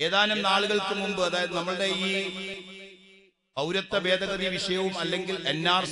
ഏതാനും നാളുകൾക്ക് മുമ്പ് അതായത് നമ്മളുടെ ഈ പൗരത്വ ഭേദഗതി വിഷയവും അല്ലെങ്കിൽ എൻ ആർ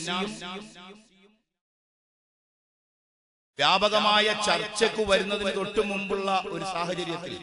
വ്യാപകമായ ചർച്ചയ്ക്ക് വരുന്നതിന് തൊട്ടു മുമ്പുള്ള ഒരു സാഹചര്യത്തിൽ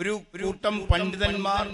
ഒരു കൂട്ടം പണ്ഡിതന്മാർ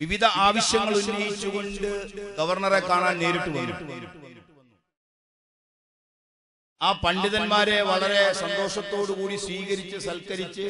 വിവിധ ആവശ്യങ്ങൾ ഉന്നയിച്ചുകൊണ്ട് ഗവർണറെ കാണാൻ നേരിട്ട് വന്നു. ആ പണ്ഡിതന്മാരെ വളരെ സന്തോഷത്തോടു കൂടി സ്വീകരിച്ച് സൽക്കരിച്ച്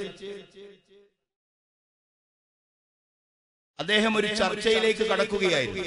അദ്ദേഹം ഒരു ചർച്ചയിലേക്ക് കടക്കുകയായിരുന്നു.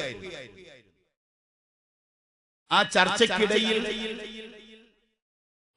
ആ ചർച്ചയ്ക്കിടയിൽ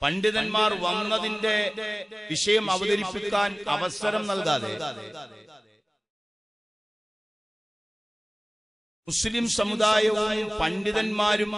പണ്ഡിതന്മാർ വന്നതിന്റെ വിഷയം അവതരിപ്പിക്കാൻ അവസരം നൽകാതെ മുസ്ലിം സമുദായവും പണ്ഡിതന്മാരും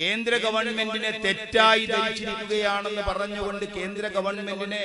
കേന്ദ്ര ഗവൺമെന്റിനെ തെറ്റായി ധരിച്ചിരിക്കുകയാണെന്ന് പറഞ്ഞുകൊണ്ട് കേന്ദ്ര ഗവൺമെന്റിനെ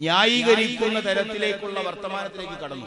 ന്യായീകരിക്കുന്ന തരത്തിലേക്കുള്ള വർത്തമാനത്തിലേക്ക് കടന്നു.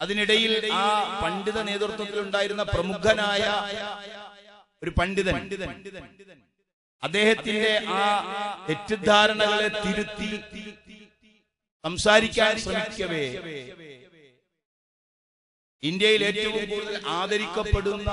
അതിനിടയിൽ ആ പണ്ഡിത നേതൃത്വത്തിൽ ഉണ്ടായിരുന്ന പ്രമുഖനായ ഒരു പണ്ഡിതൻ അദ്ദേഹത്തിന്റെ ആ തെറ്റിദ്ധാരണകളെ തിരുത്തി സംസാരിക്കാൻ ശ്രമിക്കവേ. ഇന്ത്യയിൽ ഏറ്റവും കൂടുതൽ ആദരിക്കപ്പെടുന്ന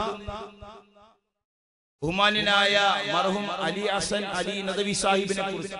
ബഹുമാന്യനായ മർഹും അലി ഹസൻ അലി നദവി സാഹിബിനെ കുറിച്ച്.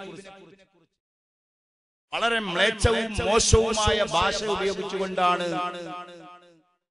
വളരെ മ്ലേച്ഛവും മോശവുമായ ഭാഷ ഉപയോഗിച്ചുകൊണ്ടാണ്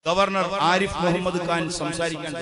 ഗവർണർ ആരിഫ് മുഹമ്മദ് ഖാൻ സംസാരിക്കാൻ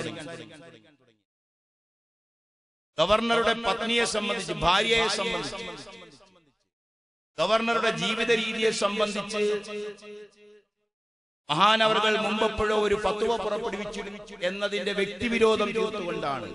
ഗവർണറുടെ പത്നിയെ സംബന്ധിച്ച് ഭാര്യയെ സംബന്ധിച്ച് ഗവർണറുടെ ജീവിത രീതിയെ സംബന്ധിച്ച് മഹാനവറുകൾ മുമ്പെപ്പോഴോ ഒരു ഫത്വ പുറപ്പെടുവിച്ചു എന്നതിന്റെ വ്യക്തിവിരോധം തീർത്തുകൊണ്ടാണ്.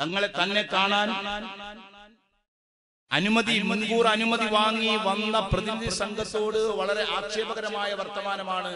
തങ്ങളെ തന്നെ കാണാൻ അനുമതി മുൻകൂർ അനുമതി വാങ്ങി വന്ന പ്രതിനിധി സംഘത്തോട് വളരെ ആക്ഷേപകരമായ വർത്തമാനമാണ്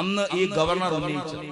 അന്ന് ഈ ഗവർണർ ഉന്നയിച്ചത്.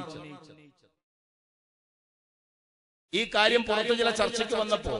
ഈ കാര്യം പുറത്തു ചില ചർച്ചയ്ക്ക് വന്നപ്പോ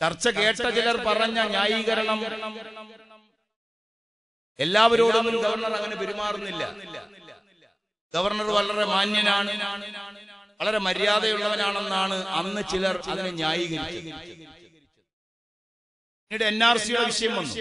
ചർച്ച കേട്ട ചിലർ പറഞ്ഞ ന്യായീകരണം എല്ലാവരോടൊന്നും ഗവർണർ അങ്ങനെ പെരുമാറുന്നില്ല. ഗവർണർ വളരെ മാന്യനാണ്. വളരെ മര്യാദയുള്ളവനാണെന്നാണ് അന്ന് ചിലർ അതിനെ ന്യായീകരിച്ചത്. പിന്നീട് എൻ ആർ സിയുടെ വിഷയം വന്നു.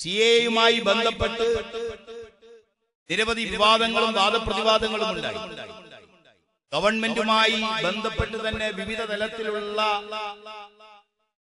സി എയുമായി ബന്ധപ്പെട്ട് നിരവധി വിവാദങ്ങളും വാദപ്രതിവാദങ്ങളും ഉണ്ടായി. ഗവൺമെന്റുമായി ബന്ധപ്പെട്ട് തന്നെ വിവിധ തലത്തിലുള്ള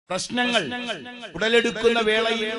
പ്രശ്നങ്ങൾ ഉടലെടുക്കുന്ന വേളയിൽ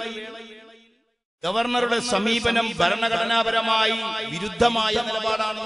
ഗവർണറുടെ സമീപനം ഭരണഘടനാപരമായി വിരുദ്ധമായ നിലപാടാണ്.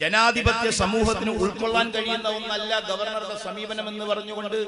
ജനാധിപത്യ സമൂഹത്തിന് ഉൾക്കൊള്ളാൻ കഴിയുന്ന ഒന്നല്ല ഗവർണറുടെ സമീപനം എന്ന് പറഞ്ഞുകൊണ്ട്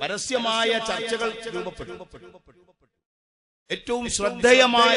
പരസ്യമായ ചർച്ചകൾ രൂപപ്പെട്ടു. ഏറ്റവും ശ്രദ്ധേയമായ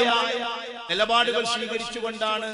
നിലപാടുകൾ സ്വീകരിച്ചുകൊണ്ടാണ്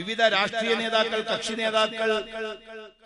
വിവിധ രാഷ്ട്രീയ നേതാക്കൾ കക്ഷി നേതാക്കൾ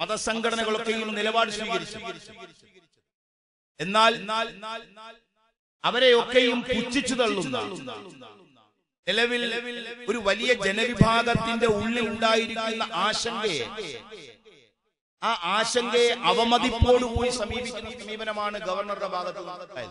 മതസംഘടനകളൊക്കെയും നിലപാട് സ്വീകരിച്ചു എന്നാൽ അവരെയൊക്കെയും പുച്ഛിച്ചു തള്ളുന്ന നിലവിൽ ഒരു വലിയ ജനവിഭാഗത്തിന്റെ ഉള്ളിൽ ഉണ്ടായിരിക്കുന്ന ആശങ്കയെ ആ ആശങ്കയെ അവമതിപ്പോടുകൂടി സമീപിക്കുന്ന സമീപനമാണ് ഗവർണറുടെ ഭാഗത്ത്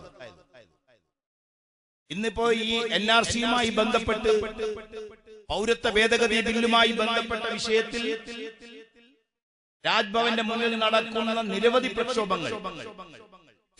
ഇന്നിപ്പോ ഈ എൻ ആർ സിയുമായി ബന്ധപ്പെട്ട് പൗരത്വ ഭേദഗതി ബില്ലുമായി ബന്ധപ്പെട്ട വിഷയത്തിൽ രാജ്ഭവന്റെ മുന്നിൽ നടക്കുന്ന നിരവധി പ്രക്ഷോഭങ്ങൾ.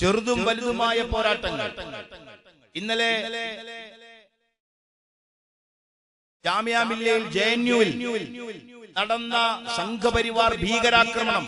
ചെറുതും വലുതുമായ പോരാട്ടങ്ങൾ. ഇന്നലെ ജാമ്യ മില്ലയിൽ ജെ എൻ യുവിൽ നടന്ന സംഘപരിവാർ ഭീകരാക്രമണം.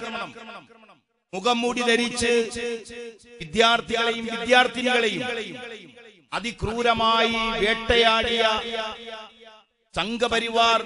മുഖം മൂടി ധരിച്ച് വിദ്യാർത്ഥികളെയും വിദ്യാർത്ഥിനികളെയും അതിക്രൂരമായി വേട്ടയാടിയ സംഘപരിവാർ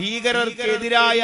ഭീകരർക്കെതിരായ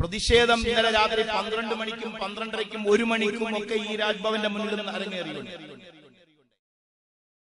പ്രതിഷേധം ഇന്നലെ രാത്രി പന്ത്രണ്ട് മണിക്കും പന്ത്രണ്ടരയ്ക്കും ഒരു മണിക്കും ഒക്കെ ഈ രാജ്ഭവന്റെ മുന്നിൽ നിന്ന് അരങ്ങേറിയുണ്ട്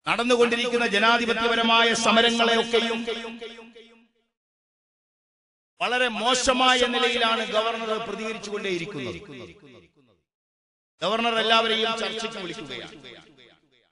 നടന്നുകൊണ്ടിരിക്കുന്ന ജനാധിപത്യപരമായ സമരങ്ങളെയൊക്കെയും വളരെ മോശമായ നിലയിലാണ് ഗവർണർ പ്രതികരിച്ചുകൊണ്ടേയിരിക്കുന്നത്. ഗവർണർ എല്ലാവരെയും ചർച്ചയ്ക്ക് വിളിക്കുകയാണ്.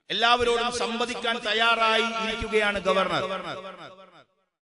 എല്ലാവരോടും സംവദിക്കാൻ തയ്യാറായി ഇരിക്കുകയാണ് ഗവർണർ.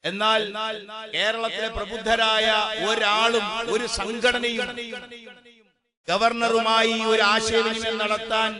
എന്നാൽ കേരളത്തിലെ പ്രബുദ്ധരായ ഒരാളും ഒരു സംഘടനയും ഗവർണറുമായി ഒരു ആശയവിനിമയം നടത്താൻ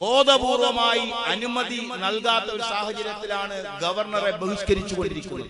ബോധപൂർവമായി അനുമതി നൽകാത്ത ഒരു സാഹചര്യത്തിലാണ് ഗവർണറെ ബഹിഷ്കരിച്ചുകൊണ്ടിരിക്കുന്നത്.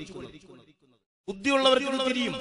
ബുദ്ധിയുള്ളവർക്ക് ഇത് തിരിയും.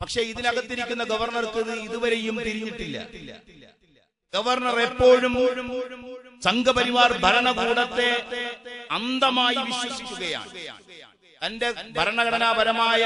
പക്ഷെ ഇതിനകത്തിരിക്കുന്ന ഗവർണർക്ക് ഇതുവരെയും തിരിഞ്ഞിട്ടില്ല. ഗവർണർ എപ്പോഴും സംഘപരിവാർ ഭരണകൂടത്തെ അന്ധമായി വിശ്വസിക്കുകയാണ്. തന്റെ ഭരണഘടനാപരമായ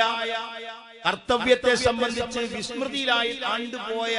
കർത്തവ്യത്തെ സംബന്ധിച്ച് വിസ്മൃതിയിലായി ആണ്ടുപോയ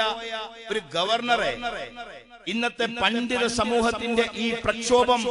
ഒരു ഗവർണറെ ഇന്നത്തെ പണ്ഡിത സമൂഹത്തിന്റെ ഈ പ്രക്ഷോഭം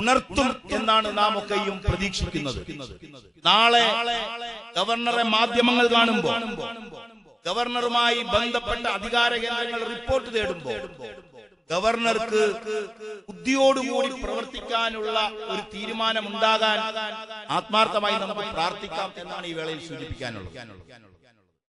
ഉണർത്തും എന്നാണ് നാം ഒക്കെയും പ്രതീക്ഷിക്കുന്നത്. നാളെ ഗവർണറെ മാധ്യമങ്ങൾ കാണുമ്പോൾ ഗവർണറുമായി ബന്ധപ്പെട്ട അധികാര കേന്ദ്രങ്ങൾ റിപ്പോർട്ട് തേടുമ്പോൾ ഗവർണർക്ക് ബുദ്ധിയോടുകൂടി പ്രവർത്തിക്കാനുള്ള ഒരു തീരുമാനമുണ്ടാകാൻ ആത്മാർത്ഥമായി നമുക്ക് പ്രാർത്ഥിക്കാം എന്നാണ് ഈ വേളയിൽ സൂചിപ്പിക്കാനുള്ളത്.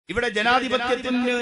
ഇവിടെ ജനാധിപത്യത്തിന്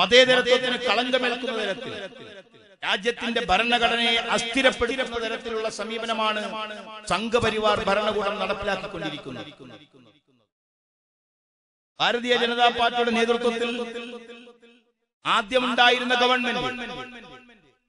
മതേതരത്വത്തിന് കളങ്കമേൽക്കുന്ന തരത്തിൽ രാജ്യത്തിന്റെ ഭരണഘടനയെ അസ്ഥിരപ്പെടുത്തുന്ന തരത്തിലുള്ള സമീപനമാണ് സംഘപരിവാർ ഭരണകൂടം നടപ്പിലാക്കിക്കൊണ്ടിരിക്കുന്നത്. ഭാരതീയ ജനതാ പാർട്ടിയുടെ നേതൃത്വത്തിൽ ആദ്യമുണ്ടായിരുന്ന ഗവൺമെന്റ്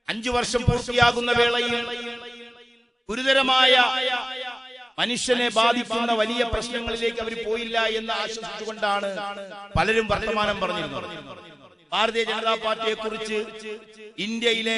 അഞ്ചു വർഷം പൂർത്തിയാകുന്ന വേളയിൽ ഗുരുതരമായ മനുഷ്യനെ ബാധിക്കുന്ന വലിയ പ്രശ്നങ്ങളിലേക്ക് അവർ പോയില്ല എന്ന് ആശ്വസിച്ചുകൊണ്ടാണ് പലരും വർത്തമാനം പറഞ്ഞിരുന്നത്. ഭാരതീയ ജനതാ പാർട്ടിയെ കുറിച്ച് ഇന്ത്യയിലെ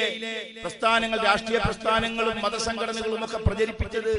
പ്രസ്ഥാനങ്ങൾ രാഷ്ട്രീയ പ്രസ്ഥാനങ്ങളും മതസംഘടനകളും ഒക്കെ പ്രചരിപ്പിച്ചത്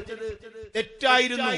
തെറ്റായിരുന്നു.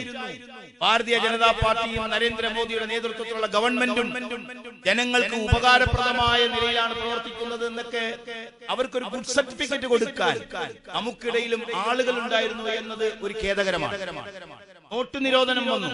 ഭാരതീയ ജനതാ പാർട്ടിയും നരേന്ദ്രമോദിയുടെ നേതൃത്വത്തിലുള്ള ഗവൺമെന്റും ജനങ്ങൾക്ക് ഉപകാരപ്രദമായ നിലയിലാണ് പ്രവർത്തിക്കുന്നത് എന്നൊക്കെ അവർക്കൊരു ഗുഡ് സർട്ടിഫിക്കറ്റ് കൊടുക്കാൻ നമുക്കിടയിലും ആളുകൾ ഉണ്ടായിരുന്നു എന്നത് ഒരു ഖേദകരമാണ്. നോട്ട് നിരോധനം വന്നു.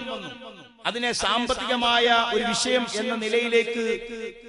അതിനെ സാമ്പത്തികമായ ഒരു വിഷയം എന്ന നിലയിലേക്ക്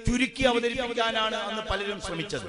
ചുരുക്കി അവതരിപ്പിക്കാനാണ് അന്ന് പലരും ശ്രമിച്ചത്.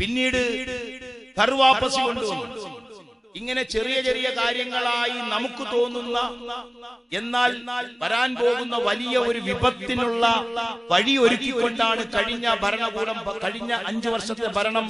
പിന്നീട് കറുവാപ്പസി കൊണ്ടുവന്നു. ഇങ്ങനെ ചെറിയ ചെറിയ കാര്യങ്ങളായി നമുക്ക് തോന്നുന്ന എന്നാൽ വരാൻ പോകുന്ന വലിയ ഒരു വിപത്തിനുള്ള വഴി ഒരുക്കിക്കൊണ്ടാണ് കഴിഞ്ഞ ഭരണകൂടം കഴിഞ്ഞ അഞ്ചു വർഷത്തെ ഭരണം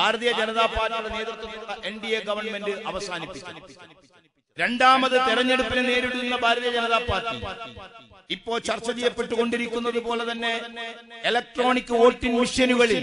ഭാരതീയ ജനതാ പാർട്ടിയുടെ നേതൃത്വത്തിലുള്ള എൻ ഡി എ ഗവൺമെന്റ് അവസാനിപ്പിച്ചു. രണ്ടാമത് തെരഞ്ഞെടുപ്പിനെ നേരിടുന്ന ഭാരതീയ ജനതാ പാർട്ടി. ഇപ്പോ ചർച്ച ചെയ്യപ്പെട്ടുകൊണ്ടിരിക്കുന്നത് പോലെ തന്നെ ഇലക്ട്രോണിക് വോട്ടിംഗ് മെഷീനുകളിൽ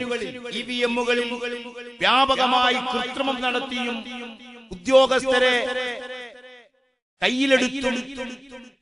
ഇ വി എമ്മുകളിൽ വ്യാപകമായി കൃത്രിമം നടത്തിയും ഉദ്യോഗസ്ഥരെ കയ്യിലെടുത്തും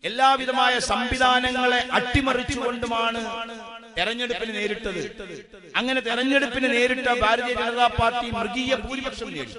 എല്ലാവിധമായ സംവിധാനങ്ങളെ അട്ടിമറിച്ചുകൊണ്ടുമാണ് തെരഞ്ഞെടുപ്പിന് നേരിട്ടത്. അങ്ങനെ തെരഞ്ഞെടുപ്പിന് നേരിട്ട ഭാരതീയ ജനതാ പാർട്ടി മൃഗീയ ഭൂരിപക്ഷം നേടി.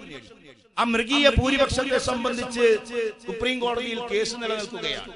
ആ മൃഗീയ ഭൂരിപക്ഷത്തെ സംബന്ധിച്ച് സുപ്രീം കോടതിയിൽ കേസ് നിലനിൽക്കുകയാണ്.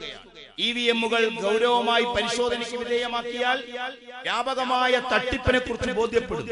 ഇ വി എമ്മുകൾ ഗൗരവമായി പരിശോധനയ്ക്ക് വിധേയമാക്കിയാൽ വ്യാപകമായ തട്ടിപ്പിനെ കുറിച്ച് ബോധ്യപ്പെടും.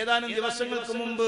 ഏതാനും ദിവസങ്ങൾക്ക് മുമ്പ്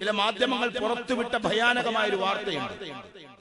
ചില മാധ്യമങ്ങൾ പുറത്തുവിട്ട ഭയാനകമായ ഒരു വാർത്തയുണ്ട്.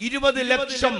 ഇരുപത് ലക്ഷം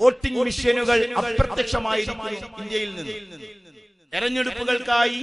വോട്ടിംഗ് മെഷീനുകൾ അപ്രത്യക്ഷമായിരിക്കും ഇന്ത്യയിൽ നിന്ന്. തെരഞ്ഞെടുപ്പുകൾക്കായി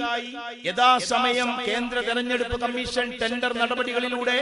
യഥാസമയം കേന്ദ്ര തെരഞ്ഞെടുപ്പ് കമ്മീഷൻ ടെൻഡർ നടപടികളിലൂടെ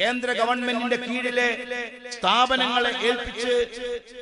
കേന്ദ്ര ഗവൺമെന്റിന്റെ കീഴിലെ സ്ഥാപനങ്ങളെ ഏൽപ്പിച്ച്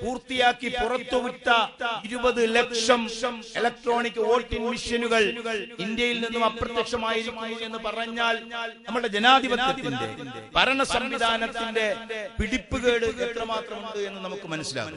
പൂർത്തിയാക്കി പുറത്തുവിട്ട ഇരുപത് ലക്ഷം ഇലക്ട്രോണിക് വോട്ടിംഗ് മെഷീനുകൾ ഇന്ത്യയിൽ നിന്നും അപ്രത്യക്ഷമായിരിക്കുന്നു എന്ന് പറഞ്ഞാൽ നമ്മുടെ ജനാധിപത്യത്തിന്റെ ഭരണ സംവിധാനത്തിന്റെ പിടിപ്പുകേട് എത്രമാത്രമുണ്ട് എന്ന് നമുക്ക് മനസ്സിലാകും.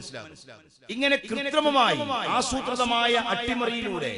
ഇങ്ങനെ കൃത്രിമമായി ആസൂത്രിതമായ അട്ടിമറിയിലൂടെ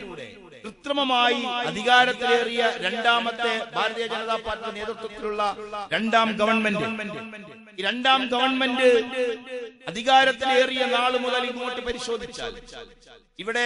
കൃത്രിമമായി അധികാരത്തിലേറിയ രണ്ടാമത്തെ ഭാരതീയ ജനതാ പാർട്ടി നേതൃത്വത്തിലുള്ള രണ്ടാം ഗവൺമെന്റ്. രണ്ടാം ഗവൺമെന്റ് അധികാരത്തിലേറിയ നാൾ മുതൽ ഇങ്ങോട്ട് പരിശോധിച്ചാൽ ഇവിടെ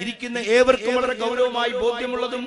ഇരിക്കുന്ന ഏവർക്കും വളരെ ഗൗരവമായി ബോധ്യമുള്ളതും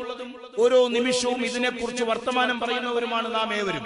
ഓരോ നിമിഷവും ഇതിനെക്കുറിച്ച് വർത്തമാനം പറയുന്നവരുമാണ് നാം ഏവരും.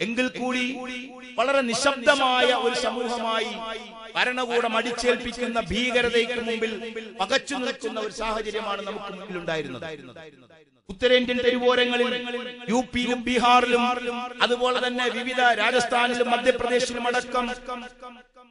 എങ്കിൽ കൂടി വളരെ നിശബ്ദമായ ഒരു സമൂഹമായി ഭരണകൂടം അടിച്ചേൽപ്പിക്കുന്ന ഭീകരതയ്ക്ക് മുമ്പിൽ പകച്ചു നിൽക്കുന്ന ഒരു സാഹചര്യമാണ് നമുക്ക് മുന്നിലുണ്ടായിരുന്നത് ഉത്തരേന്ത്യൻ തെരുവോരങ്ങളിൽ യു പിയിലും ബീഹാറിലും അതുപോലെ തന്നെ വിവിധ രാജസ്ഥാനിലും മധ്യപ്രദേശിലും അടക്കം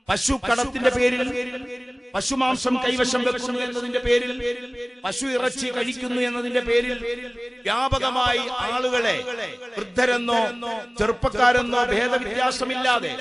പശു കടത്തിന്റെ പേരിൽ പശുമാംസം കൈവശം വെക്കുന്നു എന്നതിന്റെ പേരിൽ പശു ഇറച്ചി കഴിക്കുന്നു എന്നതിന്റെ പേരിൽ വ്യാപകമായി ആളുകളെ വൃദ്ധരെന്നോ ചെറുപ്പക്കാരെന്നോ ഭേദവ്യത്യാസമില്ലാതെ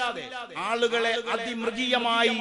ആളുകളെ അതിമൃഗീയമായി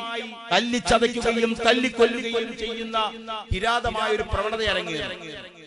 തല്ലിച്ചതയ്ക്കുകയും തല്ലിക്കൊല്ലുകയും ചെയ്യുന്ന കിരാതമായ ഒരു പ്രവണത ഇറങ്ങി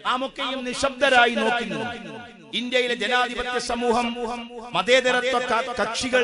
നാമൊക്കെയും നിശബ്ദരായി നോക്കുന്നു. ഇന്ത്യയിലെ ജനാധിപത്യ സമൂഹം മതേതരത്വ കക്ഷികൾ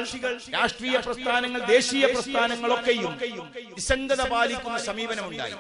രാഷ്ട്രീയ പ്രസ്ഥാനങ്ങൾ ദേശീയ പ്രസ്ഥാനങ്ങളൊക്കെയും നിസ്സംഗത പാലിക്കുന്ന സമീപനമുണ്ടായി.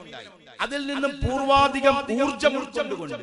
അതിൽ നിന്നും പൂർവാധികം ഊർജം ഉൾക്കൊണ്ടുകൊണ്ട്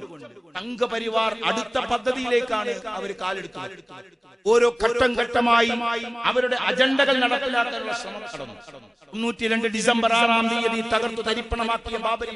സംഘപരിവാർ അടുത്ത പദ്ധതിയിലേക്കാണ് അവർ കാലെടുത്തു ഓരോ ഘട്ടം ഘട്ടമായി അവരുടെ അജണ്ടകൾ നടപ്പിലാക്കാനുള്ള ശ്രമം നടന്നു. രണ്ട് ഡിസംബർ ആറാം തീയതി തകർത്തു തരിപ്പണമാക്കിയ ബാബരി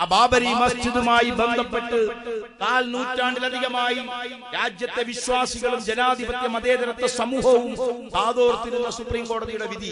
ആ ബാബരി മസ്ജിദുമായി ബന്ധപ്പെട്ട് കാൽ നൂറ്റാണ്ടിലധികമായി രാജ്യത്തെ വിശ്വാസികളും ജനാധിപത്യ മതേതരത്വ സമൂഹവും കാതോർത്തിരുന്ന സുപ്രീം കോടതിയുടെ വിധി.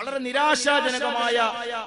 വളരെ നിരാശാജനകമായ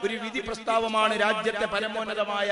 ഒരു വിധി പ്രസ്താവമാണ് രാജ്യത്തെ പരമോന്നതമായ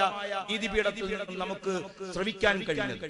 നീതിപീഠത്തിൽ നിന്നും നമുക്ക് ശ്രമിക്കാൻ കഴിഞ്ഞത്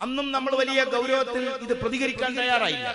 അന്നും നമ്മൾ വലിയ ഗൗരവത്തിൽ ഇത് പ്രതികരിക്കാൻ തയ്യാറായില്ല.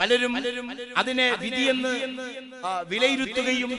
പലരും അതിനെ വിധിയെന്ന് വിലയിരുത്തുകയും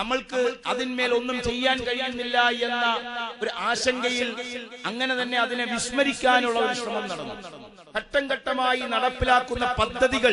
നമ്മൾക്ക് അതിന്മേൽ ഒന്നും ചെയ്യാൻ കഴിയുന്നില്ല എന്ന ഒരു ആശങ്കയിൽ അങ്ങനെ തന്നെ അതിനെ വിസ്മരിക്കാനുള്ള ഒരു ശ്രമം നടന്നു. ഘട്ടം ഘട്ടമായി നടപ്പിലാക്കുന്ന പദ്ധതികൾ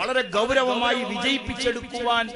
വളരെ ഗൗരവമായി വിജയിപ്പിച്ചെടുക്കുവാൻ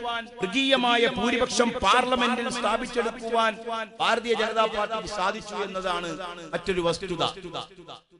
മൃഗീയമായ ഭൂരിപക്ഷം പാർലമെന്റിൽ സ്ഥാപിച്ചെടുക്കുവാൻ ഭാരതീയ ജനതാ പാർട്ടിക്ക് സാധിച്ചു എന്നതാണ് മറ്റൊരു വസ്തുത.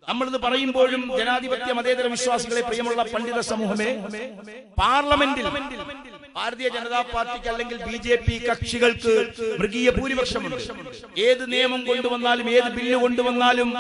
നമ്മളിത് പറയുമ്പോഴും ജനാധിപത്യ മതേതര വിശ്വാസികളെ പ്രിയമുള്ള പണ്ഡിത സമൂഹമേ പാർലമെന്റിൽ ഭാരതീയ ജനതാ പാർട്ടിക്ക് അല്ലെങ്കിൽ ബി ജെ പി കക്ഷികൾക്ക് മൃഗീയ ഭൂരിപക്ഷമുണ്ട്. ഏത് നിയമം കൊണ്ടുവന്നാലും ഏത് ബില്ല് കൊണ്ടുവന്നാലും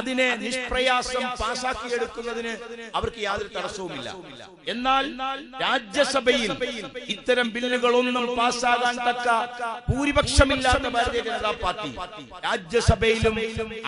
അതിനെ നിഷ്പ്രയാസം പാസാക്കി എടുക്കുന്നതിന് അവർക്ക് യാതൊരു തടസ്സവുമില്ല. എന്നാൽ രാജ്യസഭയിൽ ഇത്തരം ബില്ലുകളൊന്നും പാസ്സാകാൻ തക്ക ഭൂരിപക്ഷമില്ലാത്ത ഭാരതീയ ജനതാ പാർട്ടി. രാജ്യസഭയിലും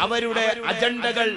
അവരുടെ അജണ്ടകൾ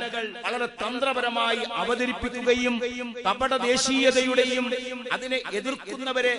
വളരെ തന്ത്രപരമായി അവതരിപ്പിക്കുകയും കപട ദേശീയതയുടെയും അതിനെ എതിർക്കുന്നവരെ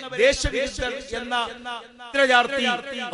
എന്ന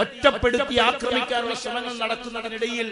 ഒറ്റപ്പെടുത്തി ആക്രമിക്കാനുള്ള ശ്രമങ്ങൾ നടക്കുന്നതിനിടയിൽ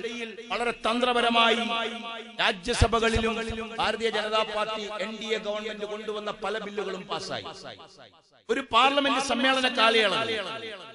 വളരെ തന്ത്രപരമായി രാജ്യസഭകളിലും Bharatiya Janata Party N D A government കൊണ്ടുവന്ന പല ബില്ലുകളും പാസ്സായി. ഒരു പാർലമെന്റ് സമ്മേളന കാലയളവ്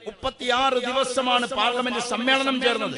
മുപ്പത്തിയാറ് ദിവസമാണ് പാർലമെന്റ് സമ്മേളനം ചേർന്നത്.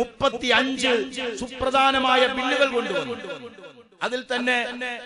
മുപ്പത്തി അഞ്ച് സുപ്രധാനമായ ബില്ലുകൾ കൊണ്ടുവന്നു. അതിൽ തന്നെ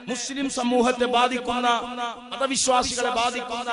മുസ്ലിം സമൂഹത്തെ ബാധിക്കുന്ന മതവിശ്വാസികളെ ബാധിക്കുന്ന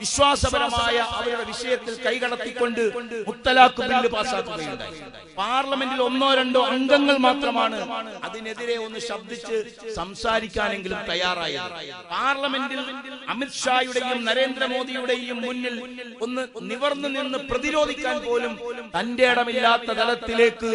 വിശ്വാസപരമായ അവരുടെ വിഷയത്തിൽ കൈകടത്തിക്കൊണ്ട് മുത്തലാഖ് ബില്ല് പാസ്സാക്കുകയുണ്ടായി പാർലമെന്റിൽ ഒന്നോ രണ്ടോ അംഗങ്ങൾ മാത്രമാണ് അതിനെതിരെ ഒന്ന് ശബ്ദിച്ച് സംസാരിക്കാനെങ്കിലും തയ്യാറായത്. പാർലമെന്റിൽ അമിത്ഷായുടെയും നരേന്ദ്രമോദിയുടെയും മുന്നിൽ ഒന്ന് നിവർന്നു നിന്ന് പ്രതിരോധിക്കാൻ പോലും തന്റെ ഇടമില്ലാത്ത തലത്തിലേക്ക്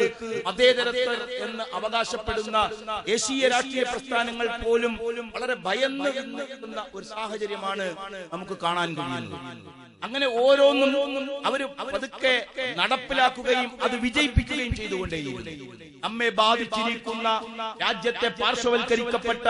മതേതരത്വം എന്ന് അവകാശപ്പെടുന്ന ദേശീയ രാഷ്ട്രീയ പ്രസ്ഥാനങ്ങൾ പോലും വളരെ ഭയന്ന് ഒരു സാഹചര്യമാണ് നമുക്ക് കാണാൻ കഴിയുന്നത്. അങ്ങനെ ഓരോന്നും അവർ പതുക്കെ നടപ്പിലാക്കുകയും അത് വിജയിപ്പിക്കുകയും ചെയ്തുകൊണ്ടേയിരുന്നു. നമ്മെ ബാധിച്ചിരിക്കുന്ന രാജ്യത്തെ പാർശ്വവൽക്കരിക്കപ്പെട്ട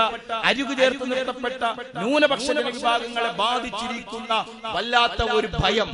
അരികു ചേർത്ത് നിർത്തപ്പെട്ട ന്യൂനപക്ഷ വിഭാഗങ്ങളെ ബാധിച്ചിരിക്കുന്ന വല്ലാത്ത ഒരു ഭയം.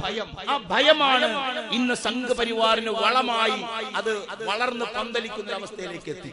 ആ ഭയമാണ് ഇന്ന് സംഘപരിവാറിന് വളമായി അത് വളർന്ന് പന്തലിക്കുന്ന അവസ്ഥയിലേക്ക് എത്തി.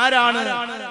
ആരാണ്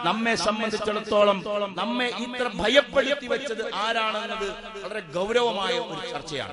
നമ്മെ സംബന്ധിച്ചിടത്തോളം നമ്മെ ഇത്ര ഭയപ്പെടുത്തി വെച്ചത് ആരാണെന്നത് വളരെ ഗൗരവമായ ഒരു ചർച്ചയാണ്.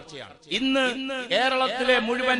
ഇന്ന് കേരളത്തിലെ മുഴുവൻ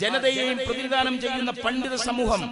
ജനതയെയും പ്രതിനിധാനം ചെയ്യുന്ന പണ്ഡിത സമൂഹം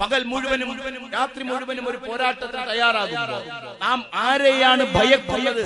പകൽ മുഴുവനും രാത്രി മുഴുവനും ഒരു പോരാട്ടത്തിന് തയ്യാറാകുമ്പോൾ നാം ആരെയാണ് ഭയക്കുന്നത്?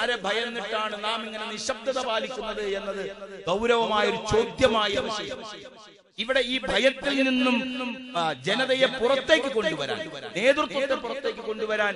ആരെ ഭയന്നിട്ടാണ് നാം ഇങ്ങനെ നിശബ്ദത പാലിക്കുന്നത് എന്നത് ഗൗരവമായ ഒരു ചോദ്യമായ വിഷയം. ഇവിടെ ഈ ഭയത്തിൽ നിന്നും ജനതയെ പുറത്തേക്ക് കൊണ്ടുവരാൻ നേതൃത്വത്തെ പുറത്തേക്ക് കൊണ്ടുവരാൻ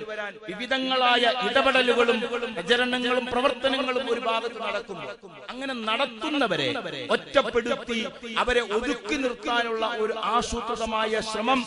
വിവിധങ്ങളായ ഇടപെടലുകളും പ്രചരണങ്ങളും പ്രവർത്തനങ്ങളും ഒരു ഭാഗത്ത് നടക്കുമ്പോൾ അങ്ങനെ നടത്തുന്നവരെ ഒറ്റപ്പെടുത്തി അവരെ ഒതുക്കി നിർത്താനുള്ള ഒരു ആസൂത്രിതമായ ശ്രമം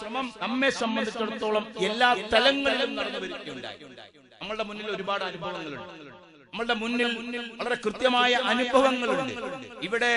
നമ്മെ സംബന്ധിച്ചിടത്തോളം എല്ലാ തലങ്ങളിലും നടന്നു വരികയുണ്ടായി നമ്മളുടെ മുന്നിൽ ഒരുപാട് അനുഭവങ്ങളുണ്ട്. നമ്മളുടെ മുന്നിൽ വളരെ കൃത്യമായ അനുഭവങ്ങളുണ്ട്. ഇവിടെ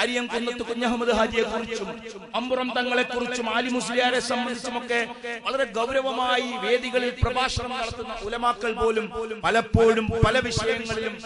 ആര്യം കുന്നത്ത് കുഞ്ഞഹമ്മദ് ഹാജിയെ കുറിച്ചും അമ്പുറം തങ്ങളെ കുറിച്ചും ആലി മുസ്ലിയാരെ സംബന്ധിച്ചുമൊക്കെ വളരെ ഗൗരവമായി വേദികളിൽ പ്രഭാഷണം നടത്തുന്ന ഉലമാക്കൾ പോലും പലപ്പോഴും പല വിഷയങ്ങളിലും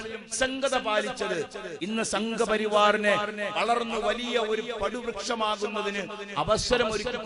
സംഗത പാലിച്ചത്. ഇന്ന് സംഘപരിവാറിനെ വളർന്നു വലിയ ഒരു പടുവൃക്ഷമാകുന്നതിന് അവസരം ഒരുക്കി.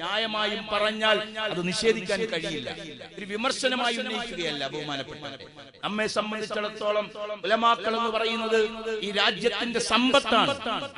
ന്യായമായും പറഞ്ഞാൽ അത് നിഷേധിക്കാൻ കഴിയില്ല. ഒരു വിമർശനമായി ഉന്നയിക്കുകയല്ല ബഹുമാനപ്പെട്ട നമ്മെ സംബന്ധിച്ചിടത്തോളം ഉലമാക്കൾ എന്ന് പറയുന്നത് ഈ രാജ്യത്തിന്റെ സമ്പത്താണ്.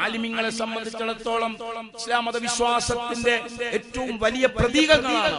ആലിമിങ്ങളെ സംബന്ധിച്ചിടത്തോളം ഇസ്ലാം മതവിശ്വാസത്തിന്റെ ഏറ്റവും വലിയ പ്രതീകങ്ങളാണ്.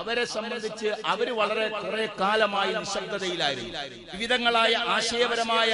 അവരെ സംബന്ധിച്ച് അവർ വളരെ കുറെ കാലമായി നിശബ്ദതയിലായിരുന്നു. വിവിധങ്ങളായ ആശയപരമായ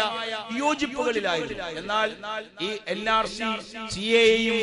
വിയോജിപ്പുകളിലായിരുന്നു. എന്നാൽ ഈ എൻ ആർ സി സി എയും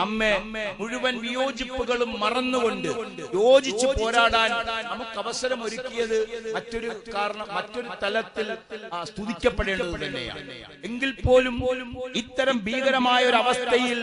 നമ്മെ മുഴുവൻ വിയോജിപ്പുകളും മറന്നുകൊണ്ട് യോജിച്ച് പോരാടാൻ നമുക്ക് അവസരം ഒരുക്കിയത് മറ്റൊരു കാരണം മറ്റൊരു തലത്തിൽ സ്തുതിക്കപ്പെടേണ്ടത് തന്നെയാണ്. എങ്കിൽ പോലും ഇത്തരം ഭീകരമായ ഒരു അവസ്ഥയിൽ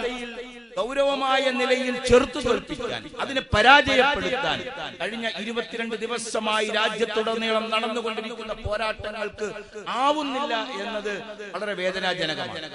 ഗൗരവമായ നിലയിൽ ചെറുത്തു തോൽപ്പിക്കാൻ അതിനെ പരാജയപ്പെടുത്താൻ കഴിഞ്ഞ ഇരുപത്തിരണ്ട് ദിവസമായി രാജ്യത്തുടനീളം നടന്നുകൊണ്ടിരിക്കുന്ന പോരാട്ടങ്ങൾക്ക് ആവുന്നില്ല എന്നത് വളരെ വേദനാജനകമാണ്.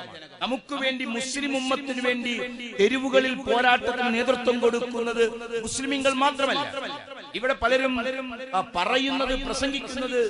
നമുക്ക് വേണ്ടി മുസ്ലിം ഉമ്മത്തിന് വേണ്ടി തെരുവുകളിൽ പോരാട്ടത്തിന് നേതൃത്വം കൊടുക്കുന്നത് മുസ്ലിമീങ്ങൾ മാത്രമല്ല. ഇവിടെ പലരും പറയുന്നത് പ്രസംഗിക്കുന്നത്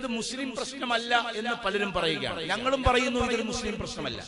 ഇത് മുസ്ലിം പ്രശ്നമല്ല എന്ന് പലരും പറയുകയാണ്. ഞങ്ങളും പറയുന്നു ഇതൊരു മുസ്ലിം പ്രശ്നമല്ല.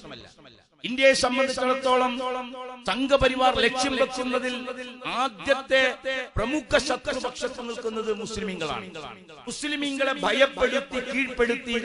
ഇന്ത്യയെ സംബന്ധിച്ചിടത്തോളം സംഘപരിവാർ ലക്ഷ്യം വെക്കുന്നതിൽ ആദ്യത്തെ പ്രമുഖ ശത്രുപക്ഷത്ത് നിൽക്കുന്നത് മുസ്ലിമീങ്ങളാണ്. മുസ്ലിമീങ്ങളെ ഭയപ്പെടുത്തി കീഴ്പ്പെടുത്തി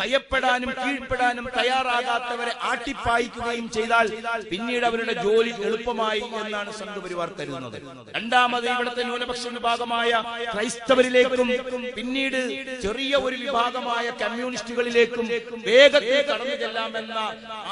ഭയപ്പെടാനും കീഴ്പ്പെടാനും തയ്യാറാകാത്തവരെ ആട്ടിപ്പായിക്കുകയും ചെയ്താൽ പിന്നീട് അവരുടെ ജോലി എളുപ്പമായി എന്നാണ് സംഘപരിവാർ കരുതുന്നത്. രണ്ടാമത് ഇവിടുത്തെ ന്യൂനപക്ഷ വിഭാഗമായ ക്രൈസ്തവരിലേക്കും പിന്നീട് ചെറിയ ഒരു വിഭാഗമായ കമ്മ്യൂണിസ്റ്റുകളിലേക്കും വേഗത്തിൽ കടന്നു ചെല്ലാമെന്ന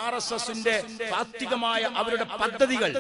ആർ എസ് എസിന്റെ സാത്വികമായ അവരുടെ പദ്ധതികൾ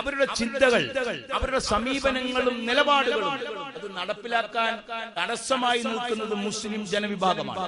അവരുടെ ചിന്തകൾ അവരുടെ സമീപനങ്ങളും നിലപാടുകളും അത് നടപ്പിലാക്കാൻ തടസ്സമായി നിൽക്കുന്നത് മുസ്ലിം ജനവിഭാഗമാണ്.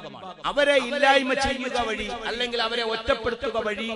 അവരെ ഇല്ലായ്മ ചെയ്യുക വഴി അല്ലെങ്കിൽ അവരെ ഒറ്റപ്പെടുത്തുക വഴി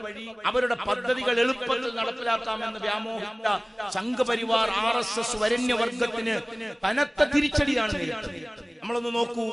അവരുടെ പദ്ധതികൾ എളുപ്പത്തിൽ നടപ്പിലാക്കാമെന്ന് വ്യാമോഹിച്ച സംഘപരിവാർ ആർ എസ് എസ് വരണ്യവർഗത്തിന് കനത്ത തിരിച്ചടിയാണ് നേരിട്ടത്. നമ്മളൊന്ന് നോക്കൂ.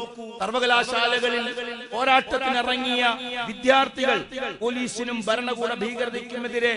സർവകലാശാലകളിൽ പോരാട്ടത്തിനിറങ്ങിയ വിദ്യാർത്ഥികൾ പോലീസിനും ഭരണകൂട ഭീകരതയ്ക്കുമെതിരെ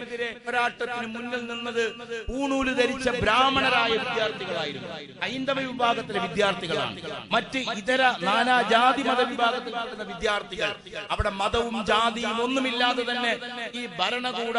പോരാട്ടത്തിന് മുന്നിൽ നിന്നത് പൂണൂൽ ധരിച്ച ബ്രാഹ്മണരായ വിദ്യാർത്ഥികളായിരുന്നു. ഹൈന്ദവ വിഭാഗത്തിലെ വിദ്യാർത്ഥികളാണ്. മറ്റ് ഇതര നാനാജാതി മത വിഭാഗത്തിൽപ്പെടുന്ന വിദ്യാർത്ഥികൾ അവിടെ മതവും ജാതിയും ഒന്നുമില്ലാതെ തന്നെ ഈ ഭരണകൂട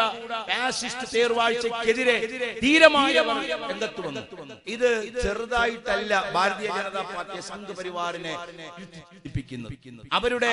ഫാസിസ്റ്റ് തേർവാഴ്ചക്കെതിരെ ധീരമായ രംഗത്ത് വന്നു. ഇത് ചെറുതായിട്ടല്ല ഭാരതീയ ജനതാ പാർട്ടിയെ പാർട്ടി സംഘപരിവാറിനെ യുദ്ധി- അവരുടെ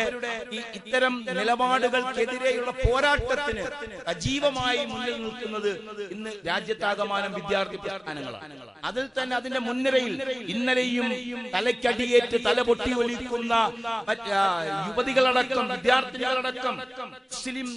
ഈ ഇത്തരം നിലപാടുകൾക്കെതിരെയുള്ള പോരാട്ടത്തിന് സജീവമായി മുന്നിൽ നിൽക്കുന്നത് ഇന്ന് രാജ്യത്താകമാനം വിദ്യാർത്ഥി പ്രസ്ഥാനങ്ങളാണ്. അതിൽ തന്നെ അതിന്റെ മുൻനിരയിൽ ഇന്നലെയും തലയ്ക്കടിയേറ്റ് തല പൊട്ടി ഒലിക്കുന്ന യുവതികളടക്കം വിദ്യാർത്ഥികളടക്കം മുസ്ലിം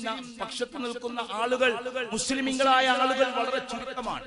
പക്ഷത്ത് നിൽക്കുന്ന ആളുകൾ മുസ്ലിമീങ്ങളായ ആളുകൾ വളരെ ചുരുക്കമാണ്.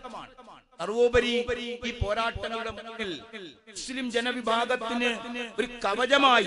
സർവോപരി ഈ പോരാട്ടങ്ങളുടെ മുന്നിൽ മുസ്ലിം ജനവിഭാഗത്തിന് ഒരു കവചമായി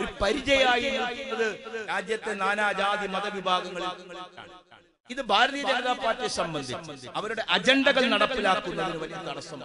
ഒരു പരിചയമായി നിൽക്കുന്നത് രാജ്യത്തെ നാനാജാതി മതവിഭാഗങ്ങളിൽ ഇത് ഭാരതീയ ജനതാ പാർട്ടിയെ സംബന്ധിച്ച് അവരുടെ അജണ്ടകൾ നടപ്പിലാക്കുന്നതിന് വലിയ തടസ്സം.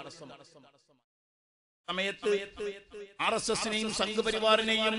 സമയത്ത് ആർ എസ് എസിനെയും സംഘപരിവാറിനെയും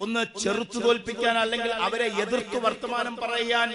ഒന്ന് ചെറുത്തു തോൽപ്പിക്കാൻ അല്ലെങ്കിൽ അവരെ എതിർത്ത് വർത്തമാനം പറയാൻ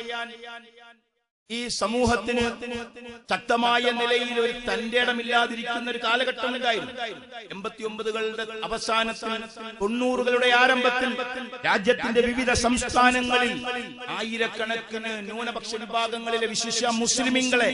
ഈ സമൂഹത്തിന് ശക്തമായ നിലയിൽ ഒരു തന്റെ ഇടമില്ലാതിരിക്കുന്ന ഒരു കാലഘട്ടം ഉണ്ടായിരുന്നു. എൺപത്തി ഒമ്പതുകളുടെ അവസാനത്തിൽ തൊണ്ണൂറുകളുടെ ആരംഭത്തിൽ രാജ്യത്തിന്റെ വിവിധ സംസ്ഥാനങ്ങളിൽ ആയിരക്കണക്കിന് ന്യൂനപക്ഷ വിഭാഗങ്ങളിലെ വിശിഷ്യ മുസ്ലിമിങ്ങളെ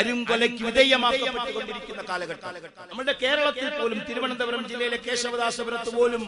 അരുംകൊലയ്ക്ക് വിധേയമാക്കപ്പെട്ടുകൊണ്ടിരിക്കുന്ന കാലഘട്ടം. നമ്മുടെ കേരളത്തിൽ പോലും തിരുവനന്തപുരം ജില്ലയിലെ കേശവദാസപുരത്ത് പോലും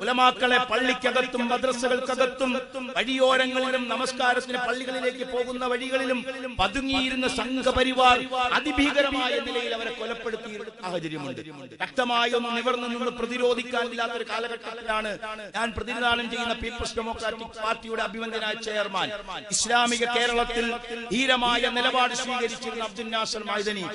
ഉലമാക്കളെ പള്ളിക്കകത്തും മദ്രസകൾക്കകത്തും വഴിയോരങ്ങളിലും നമസ്കാരത്തിന് പള്ളികളിലേക്ക് പോകുന്ന വഴികളിലും പതുങ്ങിയിരുന്ന സംഘപരിവാർ അതിഭീകരമായ നിലയിൽ അവരെ കൊലപ്പെടുത്തിയ സാഹചര്യമുണ്ട്. ശക്തമായി ഒന്ന് നിവർന്നു നിന്ന് പ്രതിരോധിക്കാനില്ലാത്തൊരു കാലഘട്ടത്തിലാണ് ഞാൻ പ്രതിനിധാനം ചെയ്യുന്ന പീപ്പിൾസ് ഡെമോക്രാറ്റിക് പാർട്ടിയുടെ അഭിനന്ദനായ ചെയർമാൻ. ഇസ്ലാമിക കേരളത്തിൽ ധീരമായ നിലപാട് സ്വീകരിച്ചിരുന്ന അബ്ദുൽ നാസർ മൈദനി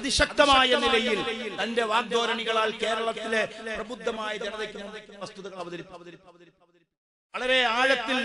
അതിശക്തമായ നിലയിൽ തന്റെ വാഗ്ദോരണികളാൽ കേരളത്തിലെ പ്രബുദ്ധമായ ജനതയ്ക്ക് വസ്തുതകൾ അവതരിപ്പിച്ചു. വളരെ ആഴത്തിൽ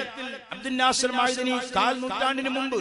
അബ്ദുൽ മൈദനി കാൽ നൂറ്റാണ്ടിന് മുമ്പ്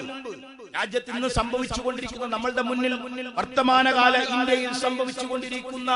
രാജ്യത്ത് ഇന്ന് സംഭവിച്ചുകൊണ്ടിരിക്കുന്ന നമ്മളുടെ മുന്നിൽ വർത്തമാനകാല ഇന്ത്യയിൽ സംഭവിച്ചുകൊണ്ടിരിക്കുന്ന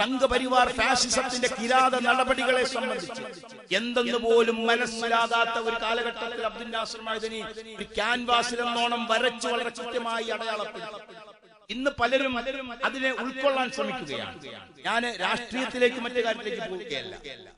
തങ്കപരിവാർ ഫാസിസത്തിന്റെ കിരാത നടപടികളെ സംബന്ധിച്ച് എന്തെന്ന് പോലും മനസ്സിലാകാത്ത ഒരു കാലഘട്ടത്തിൽ അബ്ദുൽ നാസർ മൈദനി ഒരു ക്യാൻവാസിൽ എന്നോണം വരച്ചു വളരെ കൃത്യമായി അടയാളപ്പെടുത്തി. ഇന്ന് പലരും അതിനെ ഉൾക്കൊള്ളാൻ ശ്രമിക്കുകയാണ്. ഞാൻ രാഷ്ട്രീയത്തിലേക്ക് മറ്റു കാര്യത്തിലേക്ക് പോവുകയല്ല.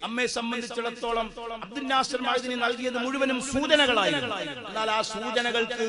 അമ്മയെ സംബന്ധിച്ചിടത്തോളം അബ്ദുൽ നാസർ മാജിനി നൽകിയത് മുഴുവനും സൂചനകളായിരുന്നു. എന്നാൽ ആ സൂചനകൾക്ക്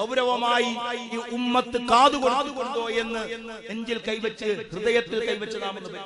ഗൗരവമായി ഈ ഉമ്മത്ത് കാതുകൊടുത്തുകൊണ്ടോ എന്ന് നെഞ്ചിൽ കൈവച്ച് ഹൃദയത്തിൽ കൈവച്ച് നാം ഒന്ന്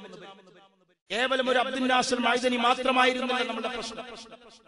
കേവലം ഒരു അബ്ദുൽ നാസർ മൈദനി മാത്രമായിരുന്നില്ല നമ്മുടെ പ്രശ്നം.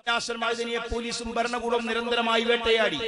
നാസർ മൈദനിയെ പോലീസും ഭരണകൂടവും നിരന്തരമായി വേട്ടയാടി.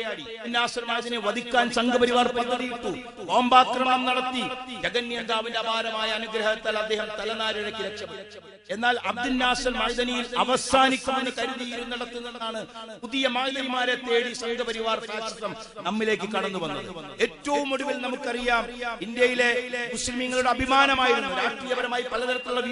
നാസർ മൈദനിയെ വധിക്കാൻ സംഘപരിവാർ പദ്ധതിയിട്ടു. ബോംബാക്രമണം നടത്തി. ജഗന്യന്താവിന്റെ അപാരമായ അനുഗ്രഹത്താൽ അദ്ദേഹം തലനാരിഴയ്ക്ക് രക്ഷപ്പെട്ടു. എന്നാൽ അബ്ദുൽ നാസർ മൈദനിയിൽ അവസാനിക്കുമെന്ന് കരുതിയിരുന്നിടത്തു നിന്നാണ് പുതിയ മൈദനിമാരെ തേടി സംഘപരിവാർ ഫാസിസം നമ്മിലേക്ക് കടന്നു വന്നത്. ഏറ്റവും ഒടുവിൽ നമുക്കറിയാം ഇന്ത്യയിലെ മുസ്ലിമീങ്ങളുടെ അഭിമാനമായിരുന്നു. രാഷ്ട്രീയപരമായി പലതരത്തിലുള്ള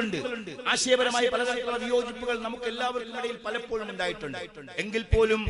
വിയോജിപ്പുകളുണ്ട് ആശയപരമായി പലതരത്തിലുള്ള വിയോജിപ്പുകൾ നമുക്ക് എല്ലാവർക്കും ഇടയിൽ പലപ്പോഴും ഉണ്ടായിട്ടുണ്ട്. എങ്കിൽ പോലും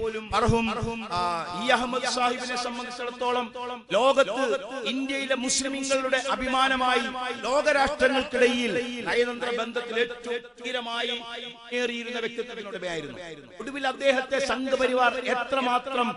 ഈ അഹമ്മദ് സാഹിബിനെ സംബന്ധിച്ചിടത്തോളം ലോകത്ത് ഇന്ത്യയിലെ മുസ്ലിമീങ്ങളുടെ അഭിമാനമായി ലോകരാഷ്ട്രങ്ങൾക്കിടയിൽ നയതന്ത്ര ബന്ധത്തിൽ ഏറ്റവും ധീരമായി മുന്നേറിയിരുന്ന വ്യക്തിത്വത്തിനുടമയായിരുന്നു ഒടുവിൽ അദ്ദേഹത്തെ സംഘപരിവാർ എത്രമാത്രം